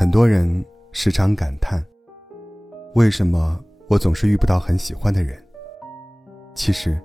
很多人时常感叹：为什么我总是遇不到很喜欢的人？其实，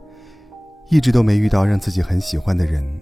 一直都没遇到让自己很喜欢的人，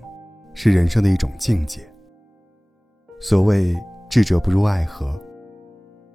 是人生的一种境界。所谓智者不入爱河，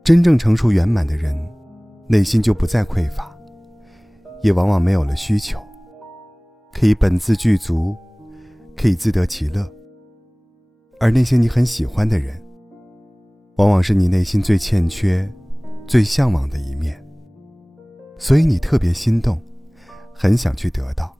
真正成熟圆满的人，内心就不再匮乏，也往往没有了需求，可以本自具足，可以自得其乐。而那些你很喜欢的人，往往是你内心最欠缺、最向往的一面，所以你特别心动，很想去得到。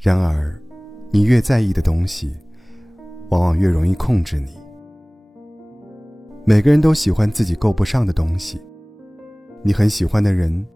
然而，你越在意的东西，往往越容易控制你。每个人都喜欢自己够不上的东西，你很喜欢的人，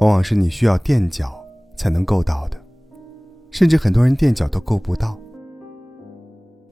往往是你需要垫脚才能够到的，甚至很多人垫脚都够不到。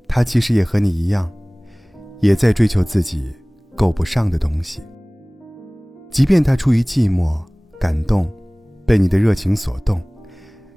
他其实也和你一样。也在追求自己够不上的东西。即便他出于寂寞、感动，被你的热情所动，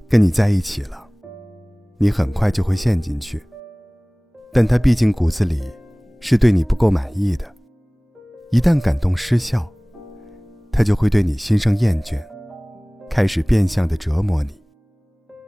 跟你在一起了，你很快就会陷进去。但他毕竟骨子里是对你不够满意的，一旦感动失效，他就会对你心生厌倦，开始变相的折磨你，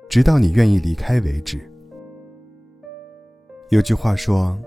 直到你愿意离开为止。有句话说。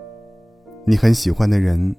你很喜欢的人，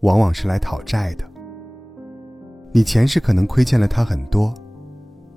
往往是来讨债的。你前世可能亏欠了他很多，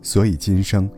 所以今生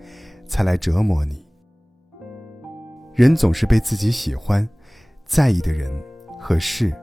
才来折磨你。人总是被自己喜欢、在意的人和事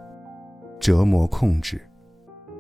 折磨控制。《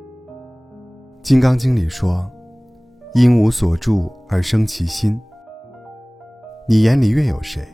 金刚经》里说：“因无所住而生其心。”你眼里越有谁，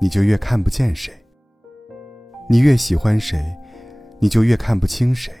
你就越看不见谁。你越喜欢谁。你就越看不清谁，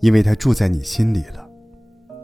因为他住在你心里了。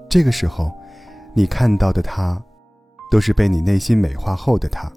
这个时候，你看到的他，都是被你内心美化后的他，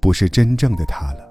不是真正的他了。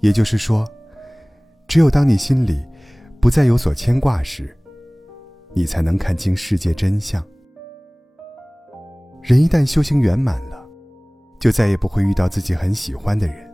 也就是说，只有当你心里不再有所牵挂时，你才能看清世界真相。人一旦修行圆满了，就再也不会遇到自己很喜欢的人。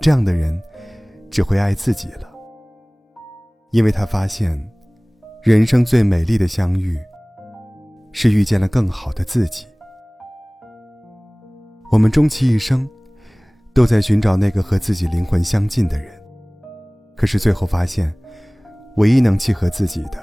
这样的人，只会爱自己了。因为他发现，人生最美丽的相遇，是遇见了更好的自己。我们终其一生，都在寻找那个和自己灵魂相近的人，可是最后发现，唯一能契合自己的，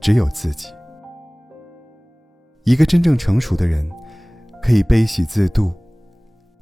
只有自己。一个真正成熟的人，可以悲喜自度，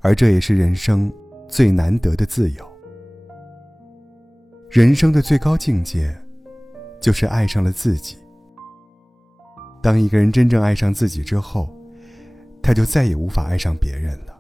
而这也是人生最难得的自由。人生的最高境界，就是爱上了自己。当一个人真正爱上自己之后，他就再也无法爱上别人了。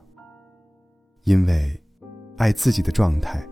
因为，爱自己的状态，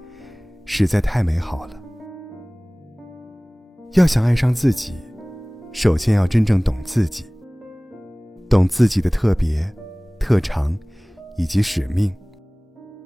实在太美好了。要想爱上自己，首先要真正懂自己，懂自己的特别、特长，以及使命，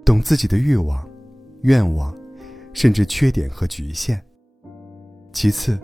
懂自己的欲望、愿望。甚至缺点和局限。其次，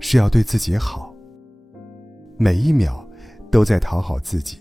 是要对自己好。每一秒都在讨好自己，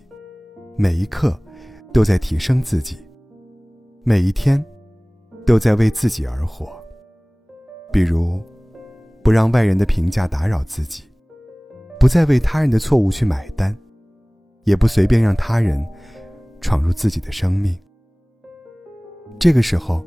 每一刻都在提升自己，每一天都在为自己而活。比如，不让外人的评价打扰自己，不再为他人的错误去买单，也不随便让他人闯入自己的生命。这个时候。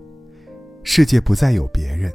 世界不再有别人，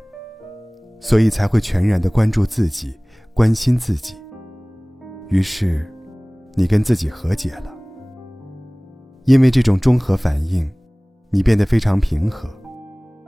所以才会全然的关注自己，关心自己。于是，你跟自己和解了。因为这种中和反应，你变得非常平和，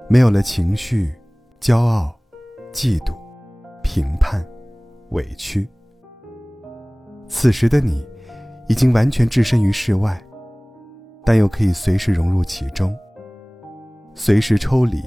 没有了情绪、骄傲、嫉妒、评判、委屈。此时的你，已经完全置身于世外，但又可以随时融入其中，随时抽离。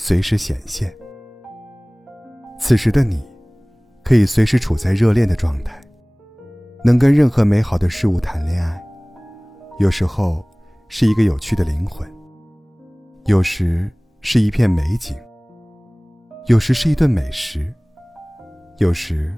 随时显现。此时的你，可以随时处在热恋的状态，能跟任何美好的事物谈恋爱。有时候，是一个有趣的灵魂；有时是一片美景；有时是一顿美食；有时，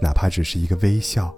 哪怕只是一个微笑，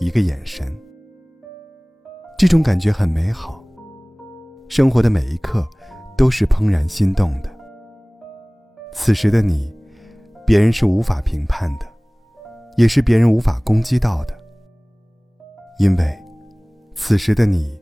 一个眼神。这种感觉很美好。生活的每一刻，都是怦然心动的。此时的你，别人是无法评判的，也是别人无法攻击到的。因为，此时的你，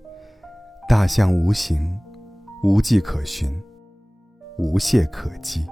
大象无形，无迹可寻，无懈可击。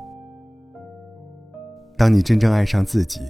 当你真正爱上自己，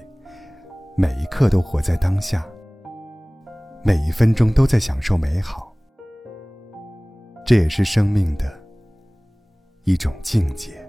每一刻都活在当下，每一分钟都在享受美好，这也是生命的一种境界。